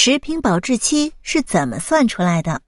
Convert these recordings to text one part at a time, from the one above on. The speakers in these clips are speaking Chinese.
食品保质期是怎么算出来的？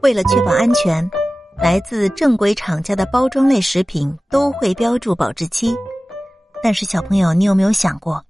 为了确保安全，来自正规厂家的包装类食品都会标注保质期。但是，小朋友，你有没有想过，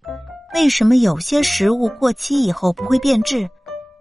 为什么有些食物过期以后不会变质，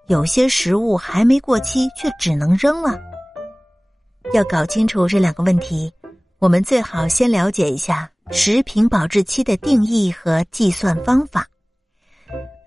有些食物还没过期却只能扔了？要搞清楚这两个问题，我们最好先了解一下食品保质期的定义和计算方法。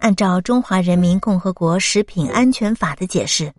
按照《中华人民共和国食品安全法》的解释，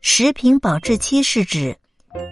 食品保质期是指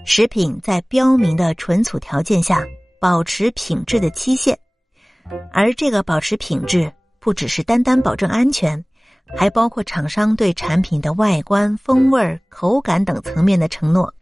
食品在标明的存储条件下保持品质的期限，而这个保持品质不只是单单保证安全，还包括厂商对产品的外观、风味、口感等层面的承诺。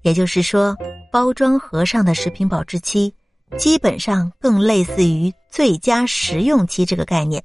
也就是说，包装盒上的食品保质期基本上更类似于最佳食用期这个概念。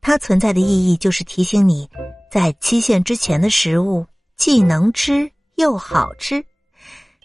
它存在的意义就是提醒你，在期限之前的食物既能吃又好吃，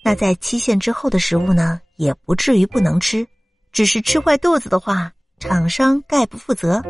那在期限之后的食物呢，也不至于不能吃，只是吃坏肚子的话，厂商概不负责。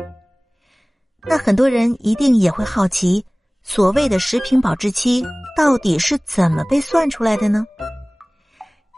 那很多人一定也会好奇，所谓的食品保质期到底是怎么被算出来的呢？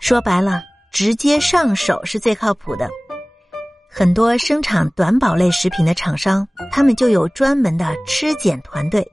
说白了，直接上手是最靠谱的。很多生产短保类食品的厂商，他们就有专门的吃检团队，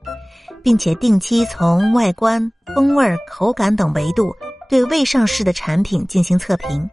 并且定期从外观、风味、口感等维度对未上市的产品进行测评。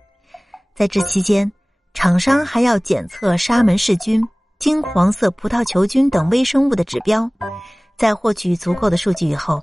在这期间，厂商还要检测沙门氏菌、金黄色葡萄球菌等微生物的指标。在获取足够的数据以后，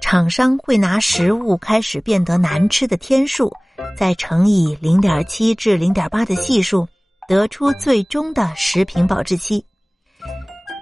厂商会拿食物开始变得难吃的天数，再乘以零点七至零点八的系数。得出最终的食品保质期。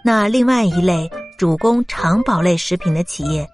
那另外一类主攻长保类食品的企业，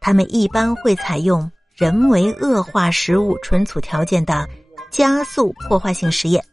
他们一般会采用人为恶化食物存储条件的加速破坏性实验，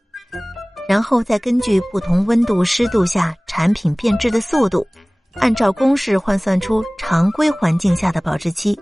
然后再根据不同温度、湿度下产品变质的速度，按照公式换算出常规环境下的保质期。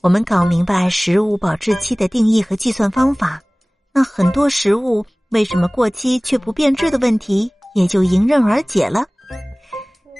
我们搞明白食物保质期的定义和计算方法，那很多食物。为什么过期却不变质的问题也就迎刃而解了。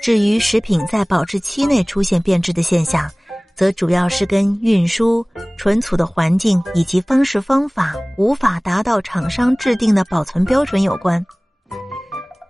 至于食品在保质期内出现变质的现象，则主要是跟运输、存储的环境以及方式方法无法达到厂商制定的保存标准有关。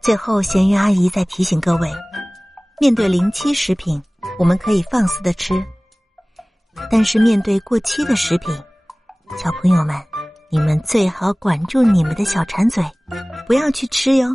最后，咸鱼阿姨再提醒各位：面对临期食品，我们可以放肆的吃；但是面对过期的食品，小朋友们。你们最好管住你们的小馋嘴，不要去吃哟。